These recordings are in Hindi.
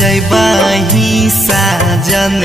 जैबाही साजन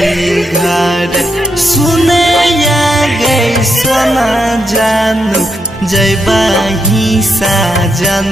घर। सुने या गई सोना जानू जैबाही साजन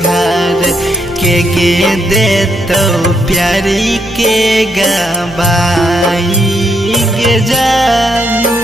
घर। के गे दे तो प्यारी के गबाई जानू।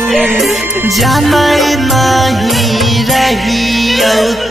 जानै नहीं रही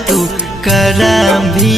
तू कर भी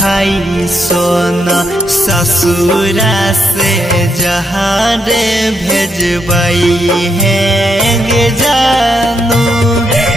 बेवफाई सोना ससुरा से जहाँ रे है जानू।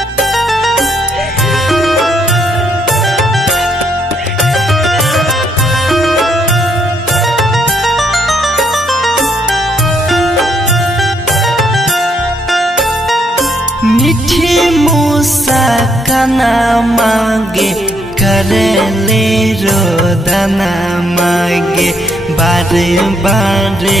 रोदना मांगे बारे बारे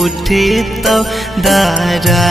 उठे तो दारा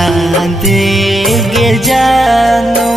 देगे जानो।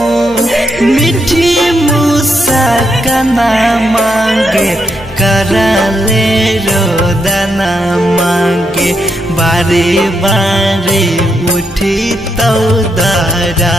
मीठी मूसा कना मांगे करले रोदना मांगे बारे बारे उठी तो दारा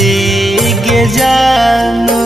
देगे जानू।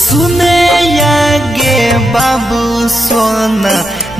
सुने यागे बाबू सोना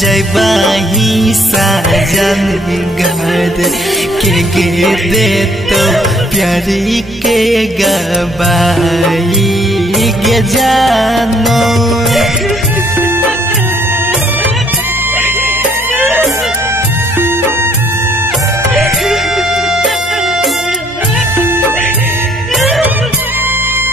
जैबाही साजन घर के गे दे तो प्यारी के गबाई गे जानो।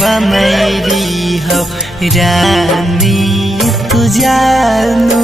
बनैरी हो रानी, तू जानू।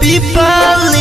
पीपल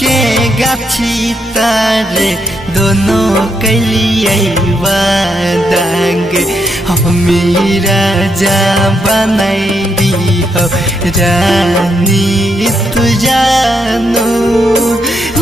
के गाछी तारे, दोनों कैलिए वादांग। हम राजा बनैरी हो रानी, तू जानू।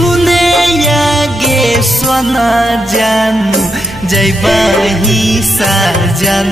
उन्हें यागे सोना जानू जैबाही साजन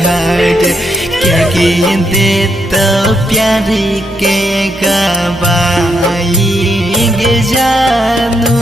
घर क्या गे दे तो प्यारी के गबाई गे जानू।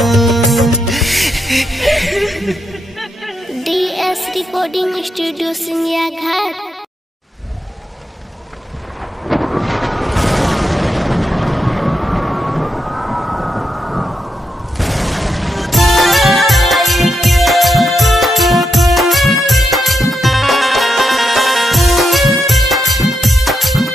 DS recording studio Singhiya Ghat.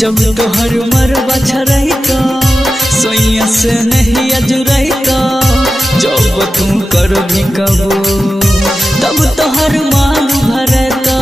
जब तोहर मरवा छरई तो सैया से नहीं अजुरई तो जब तू कर भी कबू, तब तोहर मान भरे तो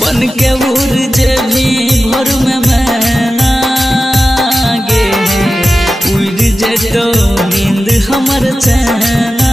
बन के उड़ जे भी भर में मैना गे उड़ जे तो नींद हमर चैना।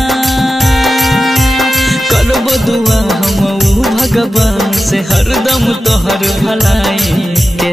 करब दुआ हम भगवान। से हरदम तोहर भलाई के।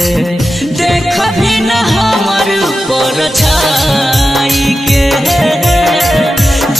देख भी न हमर पर छाई के।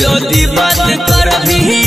जो बात कर भी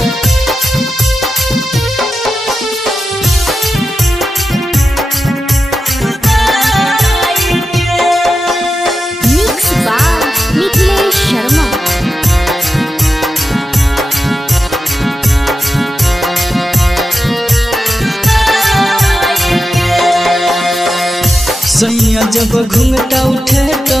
घूंघटा उठे तो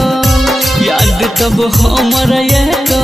याद तब हमर ये तो।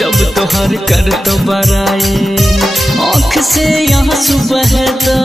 जब तोहर कर तो बराए आँख से यहाँ सुबह तो।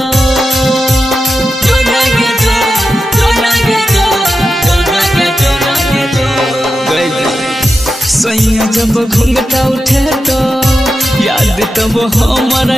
सैया जब घूंघटा उठे तो याद तब हमर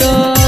तो।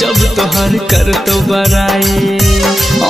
जब तोहर कर तो बराए।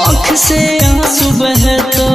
आँख से आँसू बहे तो।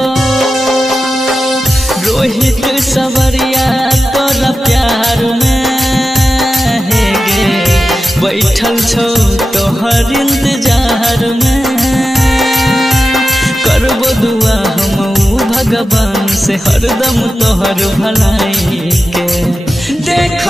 रोहित सवरिया तोरा प्यार में है गे बैठल छो तोहर इंतज़ार में करबो दुआ हम भगवान से, हरदम तोहर भलाई के देख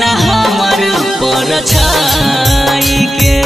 न हमर पर छाई के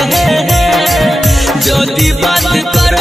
जदि बात कर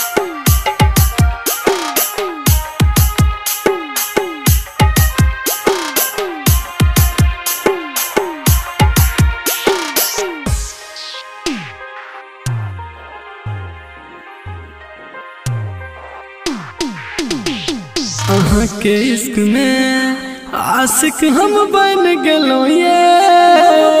आशिक हम बन गेलो ये।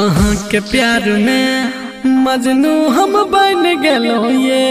अहाँ के प्यार में मजनू हम बन गेलो ये।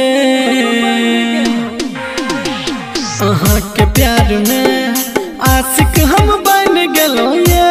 अहाँ के प्यार में आशिक हम बन गेलो ये।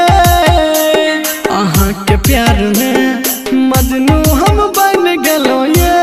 अहाँ के प्यार में मजनू हम बन गेलो ये।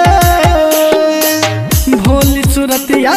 भोली सूरतिया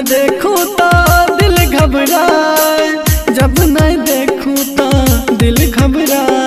न देखू तो दिल घबराए। जब नहीं देखूँ तो दिल घबराए।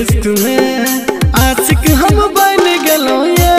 इश्क में आशिक हम बन गलो ये।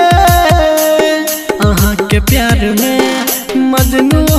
के प्यार में मजनू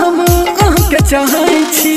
हम अह के चाहे छी?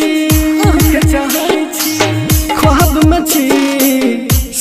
अह के चाहे छी? ख्वाब में छी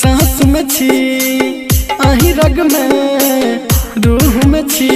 सांस में छी अही रग में रूह में छी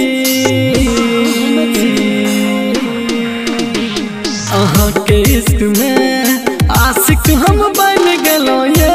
अहाँ इश्क में आशिक हम बन गेलौं ये।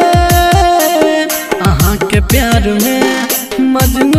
अहाँ प्यार में मजनू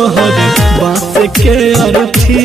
तोहर बास के अर्थी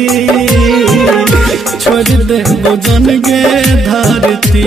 छोड़ दे बुझन गे धरती।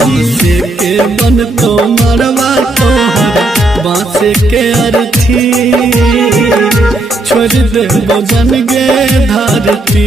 बासे के बन तो मरवा तोहर बास के अर्थी छोड़ दे बुझन गे धरती।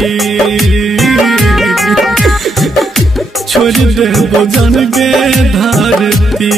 छोड़ दे बुझन गे धरती।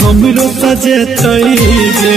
हमरो सजेतैगे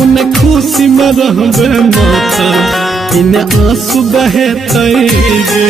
उन खुशी में रहबे माता। इन आँसू बहेतैगे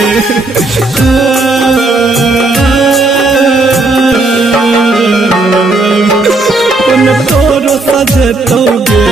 उन तोरो सजेतोगे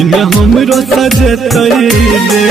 इन हमरो सजेतैगे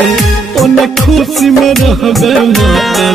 उन खुशी में रहबे माता।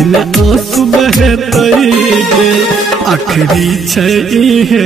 इन आँसू बहेतैगे आखिरी छै इहे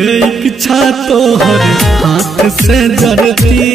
इच्छा तोहर हाथ से जरती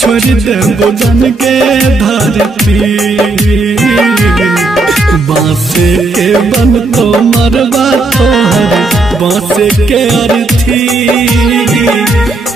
छोड़ दे बुझन के धरती बांसे के बन तो मरवा तोहर बांसे के अर्थी।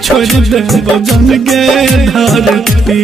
छोड़ दे बुझन के धरती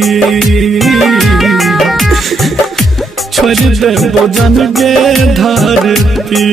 छोड़ दे बुझन के धरती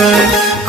के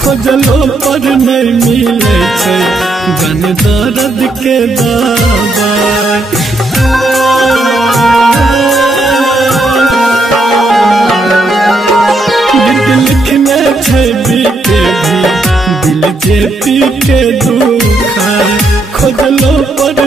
खोजलो पर नहीं मिले छै दर्द के गीत लिखने छै दिल पी के दुखा, खोजलो पर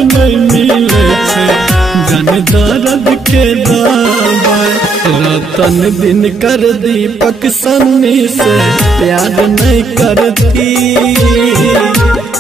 रतन दिन कर दीपक सन्नी से प्यार नहीं करती।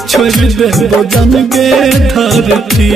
छोड़ दे जन गे धरती।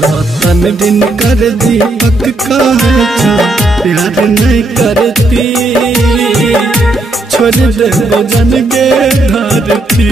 रतन दिन कर दीपक कहे प्यार नहीं करती। छोड़ दे जन गे धरती।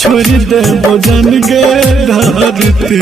छोड़ दे भोजन गे धरती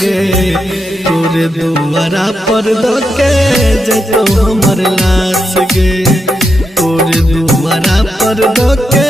गे तोरे दुआरा पर दके जतो हमर लाश गे तोरे दुआरा पर दके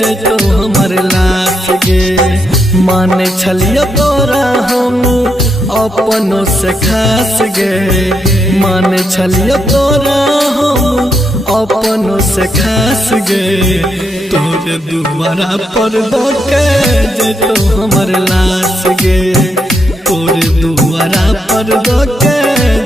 जतो हमर लाश गे माने छलिया तोरा हम अपनों से खास गे। माने छलिया तोरा हम अपनों से खास गे। तोरे दुबारा पर दके जे तो हमर लाश गे दुबारा पर दके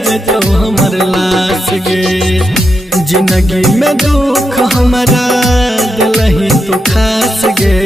जे हमर लाश गे ज़िंदगी में दुख हमारा दिलही तू खास गे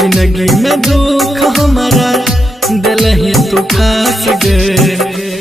ज़िंदगी में दुख हमारा दिलही तू खास गे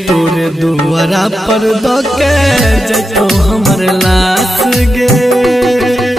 तोरे दुआरा पर दके जो हमर लाश गे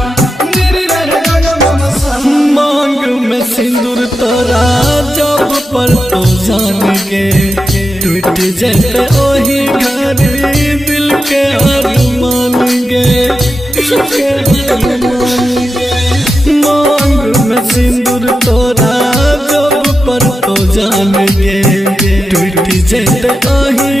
टूट जैसे ओही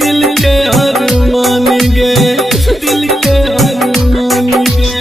दिल के अरमान गे दिल के अरमान गे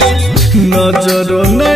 नज़र ने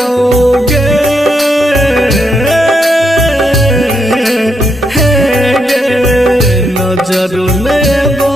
बोगे गे नज़र ने बो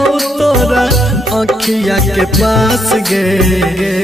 के पास गे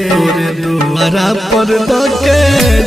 तोरे दुआरा पर दके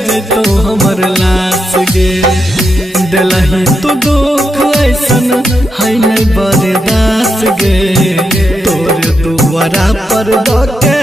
जे तो हमर लाश गे दिलही तू दुख ऐसन है नहीं बरदास गे। तोर दुआरा पर दके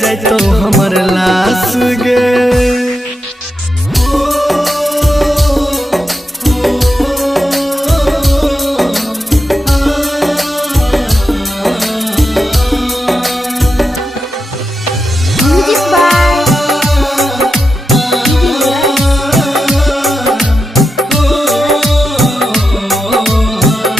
जाए तो हमर लाश गे।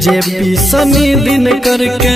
हे गे जे पीसनी दिन करके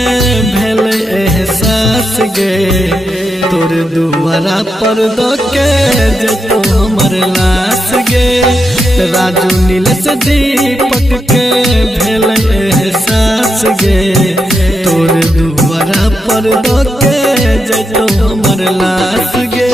भेल एहसास गे। तोर दुआरा पर दके तो हमर लाश गे। राजू नीलेश दीपक के भेल एहसास गे। तोर दुआरा पर दके तो हमर लाश गे।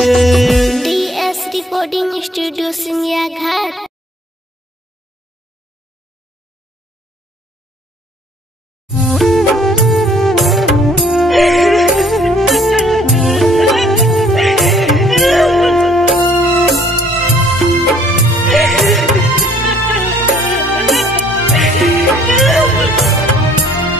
रिकॉर्डिंग स्टूडियो सिंगिया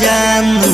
जानू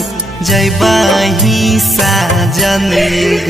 जैबाही साजन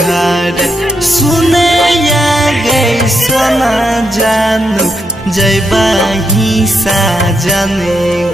घर। सुने या सोना जानू जैबाही साजन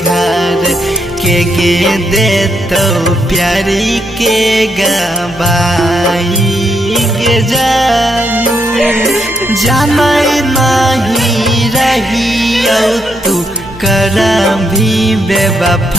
घर। के गे दे तो प्यारी के गबाई गे जानू। जानै नहीं रही तू करा भी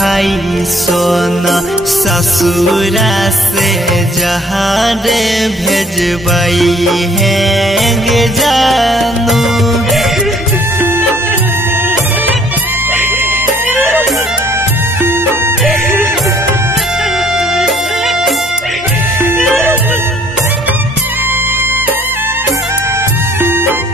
बेवफाई सोन ससुरा से जहाँ रे भेजबई है जानू।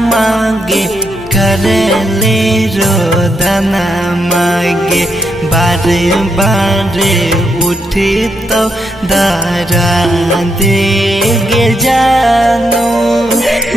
मांगे करले रोदना मांगे। बारे बारे उठे तो दारा देगे जानो।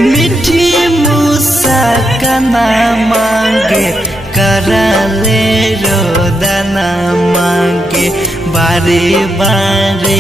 मीठी मूसा कना मांगे करले रोदना मांगे। बारे बारे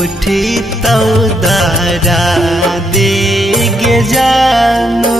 उठी तो दारा जानो।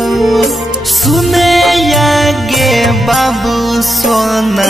सुने आगे बाबू सोना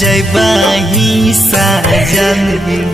जैबाही साजन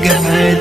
घर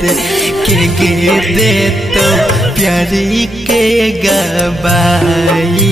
के गे दे तो प्यारी के गबाई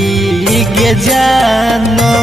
गे जानो।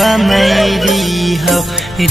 बनैरी हो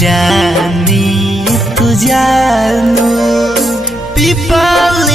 रानी तू जानू पीपल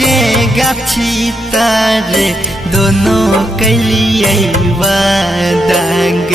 के गाछी तारे दोनों कैलिए वादाग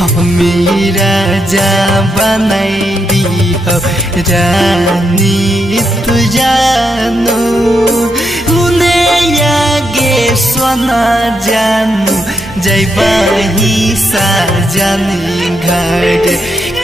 हम राजा बनैरी हो रानी तू जानू उने यागे सोना जानू जैबाही साजन घर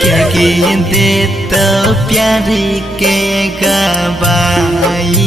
क्या के दे तो प्यारी के गबाई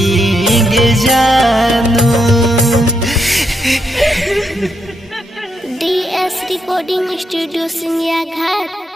गे जानू। DS recording studio Singhiya Ghat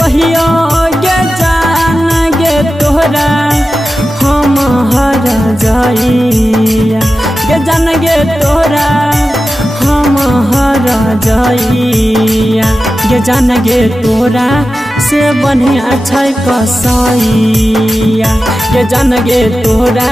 कहियो गे जान गे तोहरा, हम हर जाइया गे जान गे तोहरा, हम हर जाइया गे जान गे तोरा से बढ़िया छै कसैया गे जान गे तोरा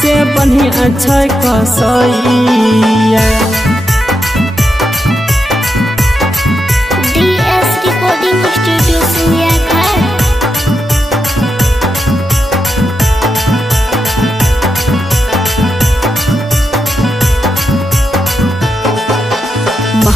से बढ़िया छै कसैया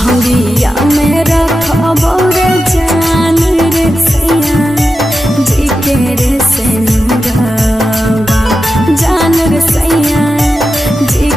महंगिया में रखबो जान रे सैया जी के रे से नूरावा जान रे सैया जी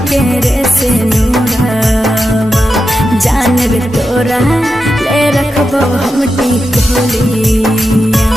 रे जान रे तोरा, ले रखबो हम टिकोलिया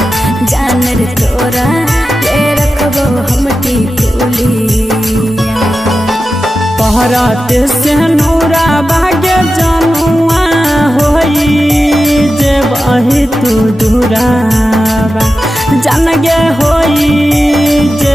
जान रे तोरा, ले रखबो हम टिकोलिया पहराते से नूरा तू दूराबा। जान गे होई जे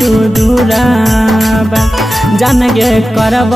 तू दूराबा। जान गे करब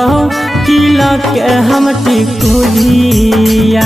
किलक के हम टिकुलिया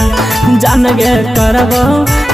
जान गे करब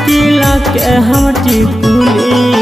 किलक के हम टिकुलिया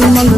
जगमग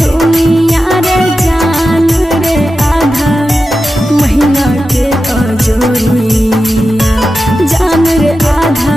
दुनिया रे जान रे आधा? महीना के अजोरिया जान रे आधा।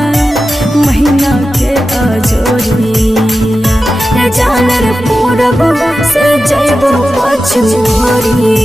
महीना के अजोरिया जान रे पूरब से जैब पछुरिया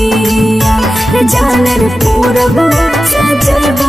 जान रे पूरब से जैब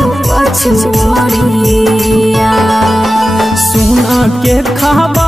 के खबरी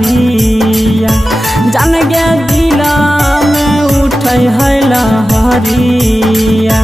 लहरिया जान गया दिला में है लहरिया।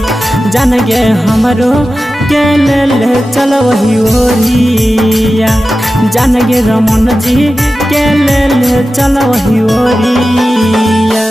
जान गे हमरो के ले चल वही ओरिया। जान गे रमन जी के ले चल वही ओरिया।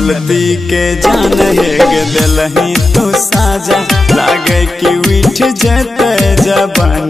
गलती के जान है गे दिलही तू साजा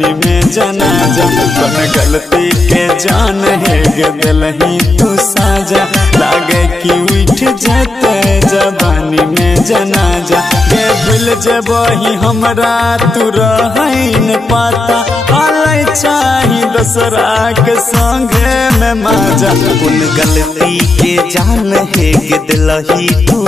जबानी में जनाजा कौन गलती के जान है, गे दिलही तू साजा लागे कि उठ जते जबानी में जनाजा। गे भूल जबही हमरा तू रहन पाता। आलै चाही दसरा के संगे में माजा उन गलती के जान है के दिलही तू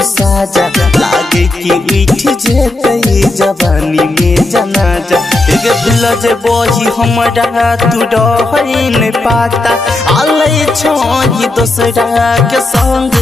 साजा लागे कि उठ जेतई जवानी में जनाजा। एक दिल जे बही हमरा तू रहन पाता। आलै छोही दोसरा के संग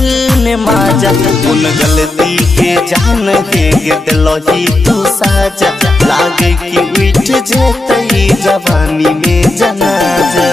में माजा। उन गलती के जान के दिलही तू साजा। लागे कि उठ जेतई जवानी में जनाजा।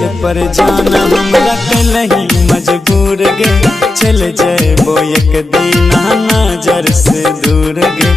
जियल पर जाना हमरा कलही मजबूर गे। चल जेबो एक दिन नज़र से दूर गे।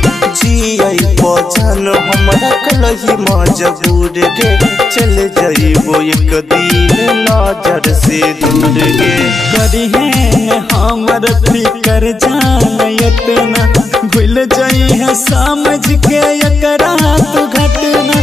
जियई पचल हमरा कलही मजबूर गे। चल जइबो एक दिन नज़र से दूर गे। करिहे हमर फिकर जान इतना। भूल जाई है, समझ के एकरा तू घटना।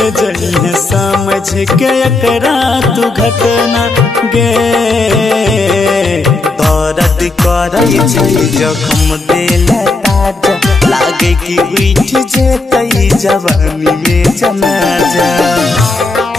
भूल जाई है समझ के करा तू घटना गे दर्द करै जखम देल ताज़ा। लाग कि उठ जेतई जवानी में जनाजा जवानी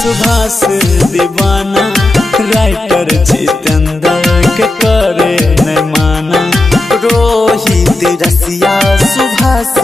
सुभाष दीवाना राइटर जितेंद्र के करे माना रोहित रसिया, सुभाष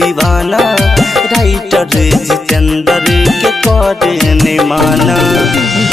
दीवाना राइटर जितेंद्र के करे ने माना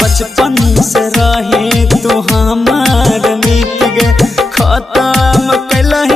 बचपन से रही तू हमार मिट गे खत्म कैलही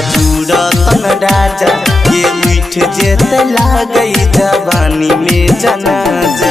दीपक राजा ये मीठ जेत लागई जवानी में जनाजा।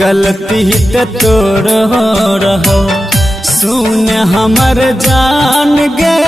गलती त तोर हो रहो। सुन, हमर जान गे।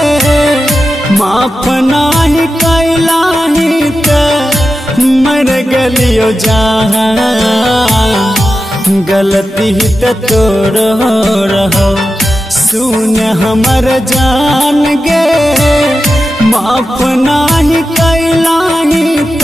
माफ़ नाही कैलाही त, मर गलियो जान। गलती त तोर रहो। सुन, हमर जान गे। माफ़ नाही कैलाही त,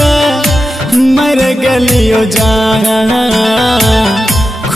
मर गलियो जान।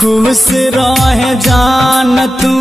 खुश रह जान तू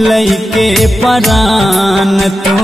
लैके परान तू।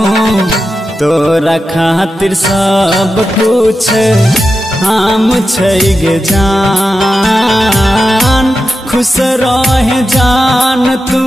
तोरा खातिर सब कुछ हम छै जान। खुश रह जान तू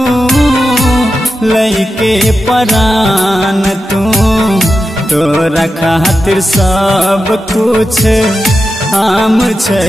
लैके परान तू। तोरा खातिर सब कुछ हम छै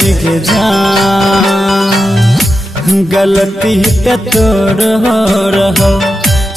गलती त तोर हो रहो,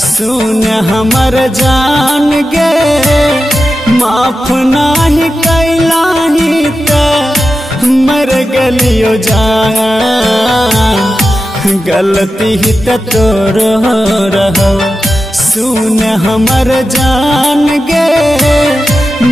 सुन हमर जान गे। माफ़ नाही कैलाही त मर गलियो जान। गलती त तोर हो रहो, सुन हमर जान गे।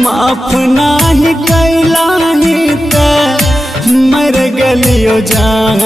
माफ़ नाही कैलाही त मर गलियो जान।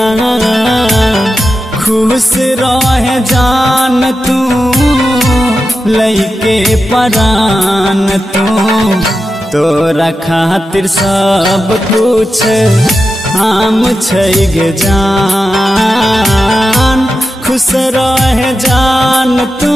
खुश रह जान तू लैके परान तू। तोरा खातिर सब कुछ हम छै जान। खुश रह जान तू।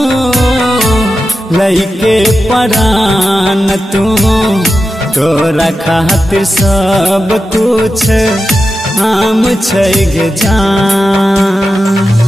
लैके परान तू तोरा खातिर सब कुछ आम छै जान।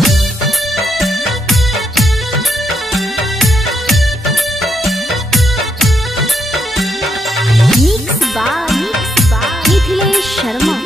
शर्मा।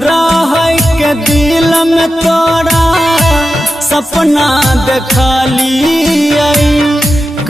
रह के दिल में तोरा, सपना देखलिए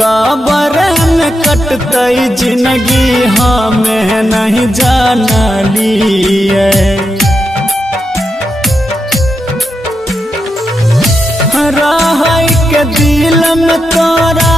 कबर में कटतई ज़िंदगी हमें नहीं जानलिए रह के दिल में तोरा,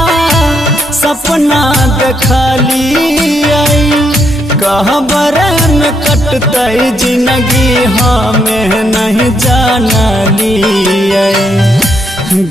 सपना देखलिए कहबर में कटतई ज़िंदगी हमें नहीं जानलिए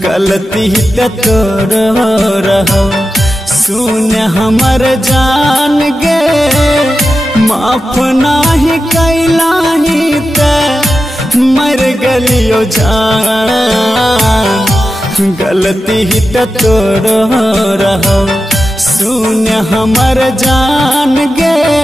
गलती त तोर हो रहो, सुन, हमर जान गे। माफ़ नाही कैलाही त, मर गलियो जान। गलती त तोर हो रहो सुन हमर जान गे।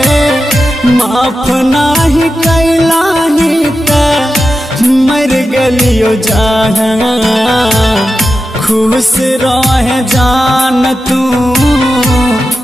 माफ़ नाही कैलाही त। मर गलियो जान। खुश रह जान तू।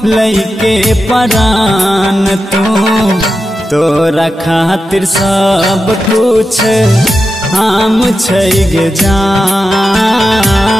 लैके परान तू। तोरा खातिर सब कुछ हम छै जान।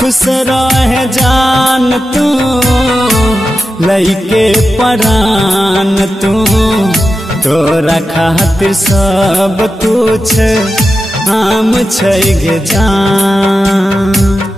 खुश रह जान तू लैके परान तू। तोरा खातिर सब कुछ हम छै जान।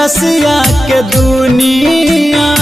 रसिया के दुनिया,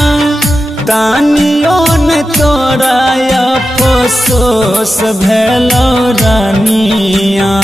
तानियों ने तोरा अफसोस भेलो रानिया।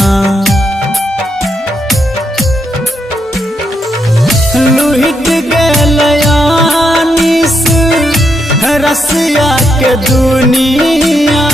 लुट गलयानी रसिया के दुनिया,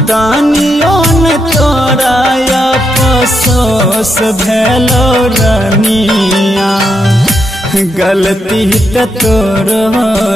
तानियों ने तोरा अफसोस भेलो रानिया। गलती त तोर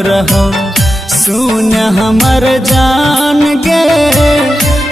रहो। सुन हमर जान गे।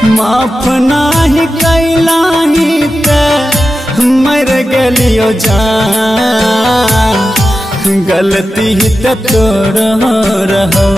माफ़ नाही कैलाही त। मर गलियो जान। गलती त तोर रहो।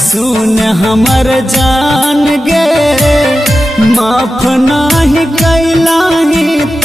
सुन हमर जान गे। माफ़ नाही कैलाही त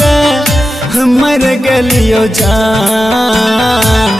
मर गलियो जान।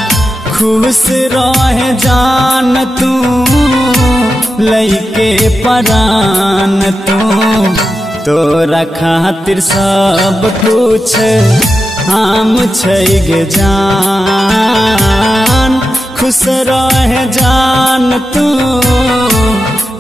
खुश रह जान तू लैके परान तू। तोरा खातिर सब कुछ हम छै जान। खुश रह जान तू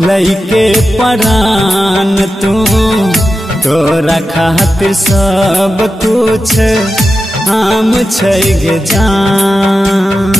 लैके परान तू तोरा खातिर सब कुछ हम छै जान।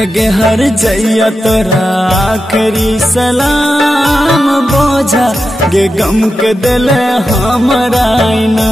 लसिया गे हर जैया तोरा आखरी सलाम बोझा, गे गम के दिल हमरा ना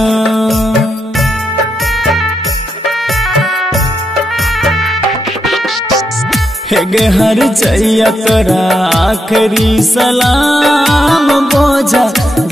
हे गे हर जैया तोरा आखरी सलाम बोझा,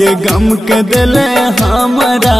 गे गम के दिल हमरा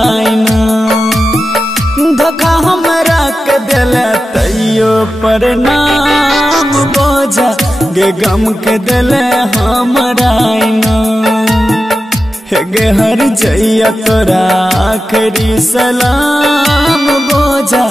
धोखा हमरा के दिल तैयो पर नाम बोझा, गे गम के दिल हमारा गे हर जैया तोरा आखरी सलाम बोझा,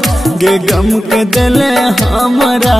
गे गम के दिल हमरा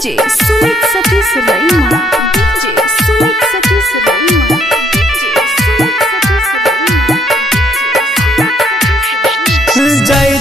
डीजे। सुमित सतीश रैमा डीजे। सुमित सतीश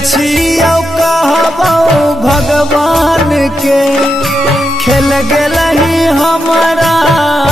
छियौ कहबौ भगवान के। खेल गेलही हमारा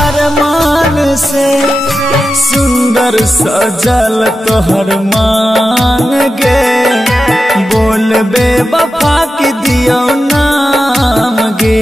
अरमान से। सुंदर सजल तोहर मान गे बोल बे वफा के दियो नाम गे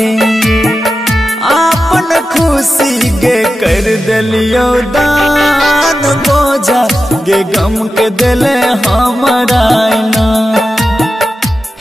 आपन खुशी गे कर दिलियो दान। बोझा गे गम के दिले हमरा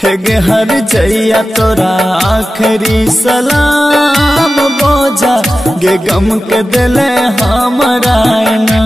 हे गे हर जैया तोरा आखरी सलाम। बोझा गे गम के दिले हमरा ना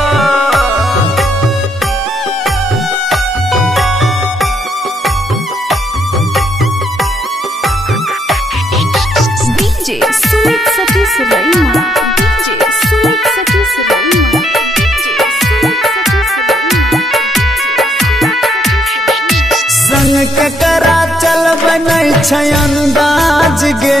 गे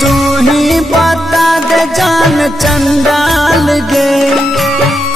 तू ही पता दे जान चंडाल गे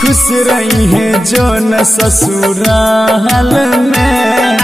खुश रही है जो न ससुराल में।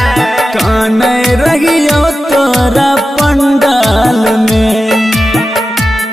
कान रही हो तोरा पंडाल में।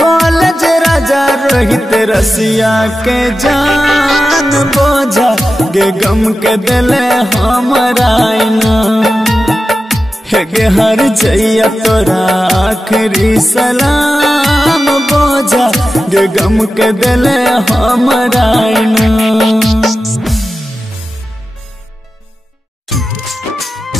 कॉलेज राजा रहित रसिया के जान बोझा गे गम के दिल हमारा ना लगे हर जैया तोरा आखिरी सलाम बोझा जे गम के दिले हमारा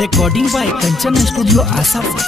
recording by Kanchan studio Asapur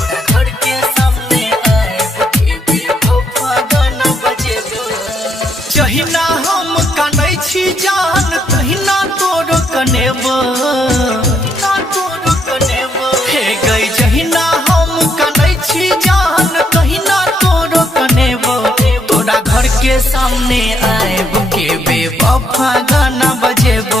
के सामने आए के बेवफा गाना बजेबो।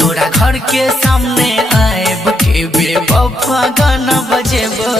तोरा घर के सामने आए के बेवफा गाना बजेबो।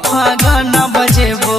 गाना बजेबो।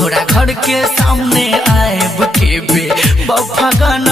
थोड़ा घर के सामने आए बकेबे बफा गाना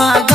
पाग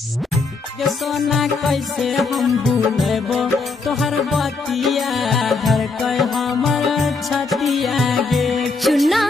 सोना कैसे हम तोहर बतिया हमर छतिया गे Chunna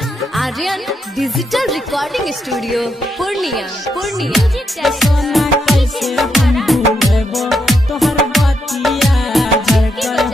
Aryan digital recording studio Purnia Purnia. सोना कैसे हम भूलेबो तोहर बतिया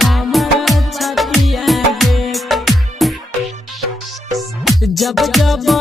हमर छतिया गे जब जब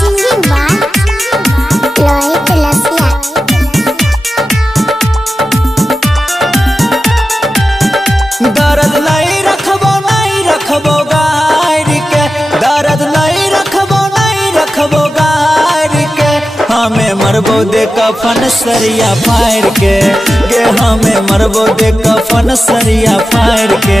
सरिया फायर के। गे, हमें मरबो दे कफन सरिया फायर के।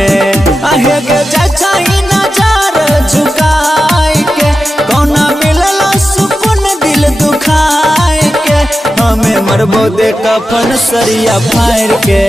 आहे गे चाचा ही नजार झुकाए के। कौना मिलला सुकून दिल दुखाए के। हमें मरबो दे कफन सरिया फायर के।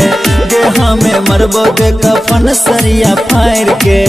गे, हमें मरबो दे कफन सरिया फायर के।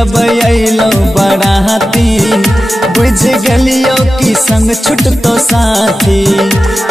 जब अलो बराती बुझ गलियो कि संग छुटतो साथी।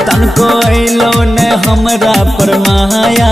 तनको अलो ने हमरा पर माया,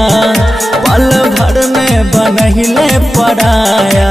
पल भर में बनहिले पराया।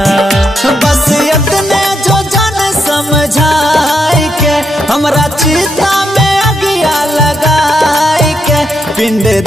बस इतने जो जन समझाई के हमरा चिता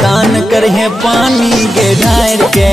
दान करिए पानी गे ढार के,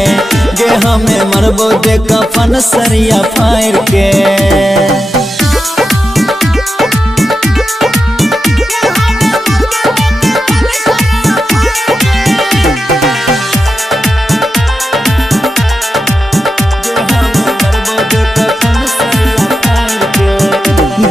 गे हमें मरबो दे कफन सरिया फायर के।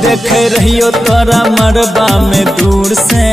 देख रहियो तोरा मरबा में दूर से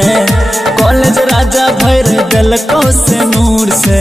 कॉलेज राजा भर गलको से नूर से।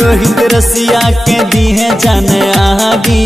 रोहित रसिया के दीहे जाने आगी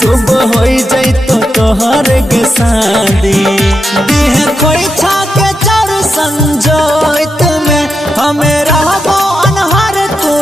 सुबह हो जैतो तोहर के शादी दीहे खोई के में, हमें रहबो तू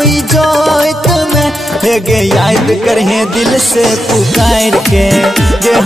याद करहे दिल से पुकार के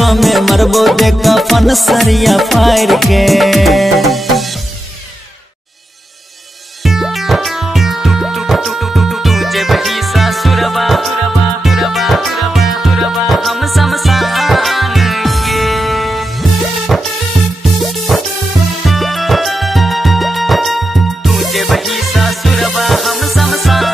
हमें मरबो दे कफन सरिया फायर के।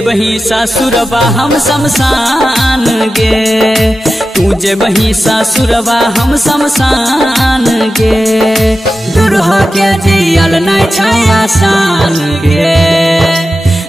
बही सासुरबा हम शमशान गे। तू जे बही सासुरबा हम शमशान गे। दूर हो के जियल नहीं छै आसान गे।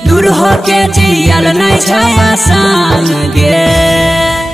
दूर हो के जियल नहीं छै आसान गे।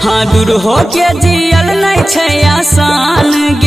हाँ दूर हो के जियल नहीं छै आसान गे।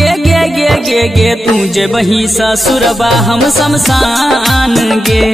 गे गे तू जे बही ससुरबा हम शमशान गे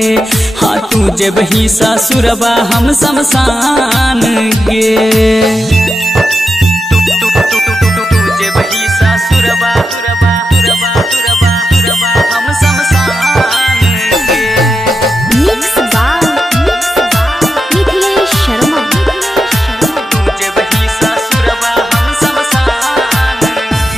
हाँ तू जे बही ससुरबा हम शमशान गे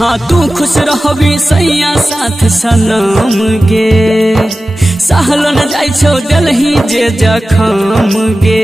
हाँ तू खुश रहबी, सैया साथ सनम गे। सहलो न जाइ छौ जे जखम गे।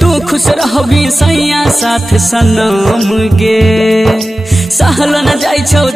तू खुश रहबी, सैया साथ सनम गे। सहलो न जाइ छौ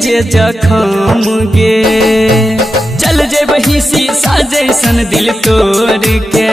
जे जखम गे। चल जेबही शीशा जैसन दिल तोड़ के।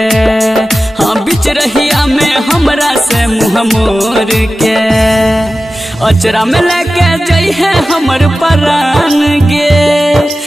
हाँ बिच रहिया में हमरा से मुँह मोर के। अचरा में लेके जई है हमर परान गे।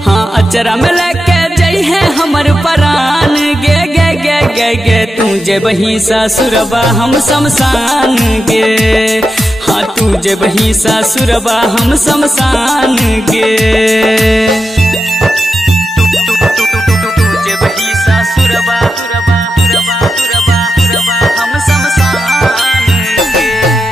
हाँ अचरा में लेके जई है हमर परान गे। गे गे गे गे, तू जे बही ससुरबा हम शमशान गे। हाँ तू जे बही ससुरबा हम शमशान गे।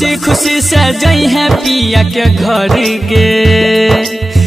खुशी खुशी से जई है पिया के घर गे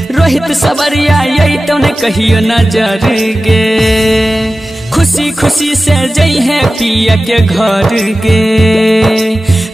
रोहित सबरिया, यही तो ने कहियो नज़र गे खुशी खुशी से जई है पिया के घर गे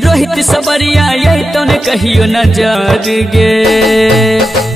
रोहित सबरिया, यही तो ने कहियो नज़र गे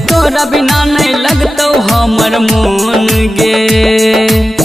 तोरा बिना नहीं लगतो हमर मोन गे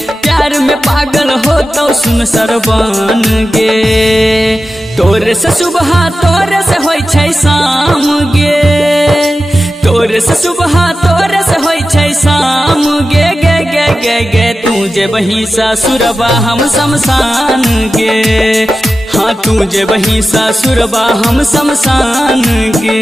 प्यार में पागल हो तो सुन सरबान गे तोरे से सुबह, तोरे से होई छै शाम गे तोरे से सुबह, तोरे से होई छै शाम गे गे गे गे गे तू जे बही ससुरबा हम शमशान गे हाँ तू जे बही ससुरबा हम शमशान गे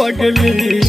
पगली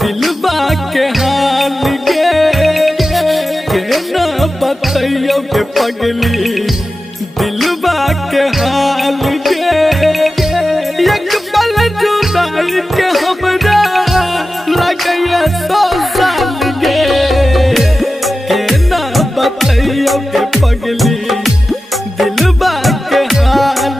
दिलबा के हाल के ना बतैयो के पगली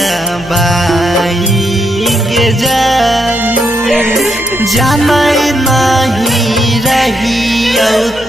गबाई गे जानू जानै नहीं रही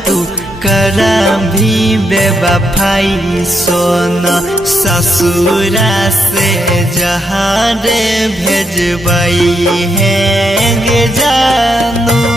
तू। करा भी बेवफाई सोन। ससुरा से जहाँ रे भेजबई। है गे जानू।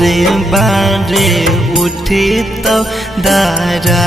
बारे बारे उठे तो दारा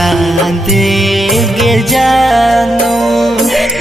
देगे जानो।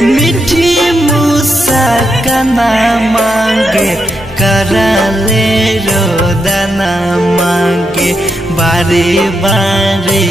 मीठी मूसा कना मागे करले रोदना मागे बारे बारे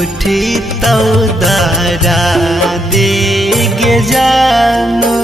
उठी तो दारा देगे जानू।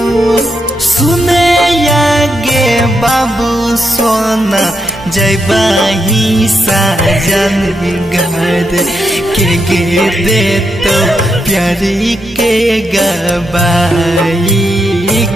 सुने यागे बाबू सोना जैबाही साजन घर के गे दे तो प्यारी के गबाई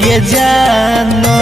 गे जानो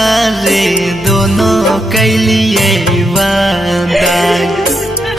तारे दोनों कैलिए वादा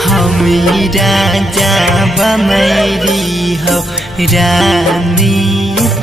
हम राजा बनैरी हो, रानी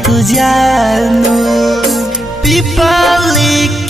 तू जानू पीपल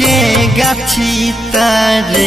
के गाछी तारे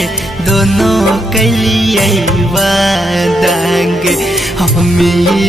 दोनों कैलिए वादांग हम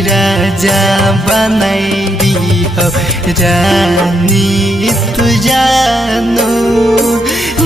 राजा बनैरी हो। रानी तू जानू।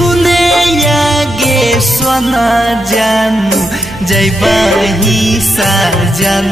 उन्हें यागे सोना जानू। जैबाही साजन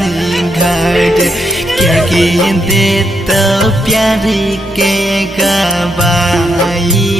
घर क्या के दे तो प्यारी के गबाई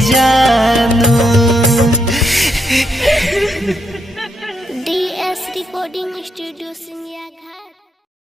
जानू।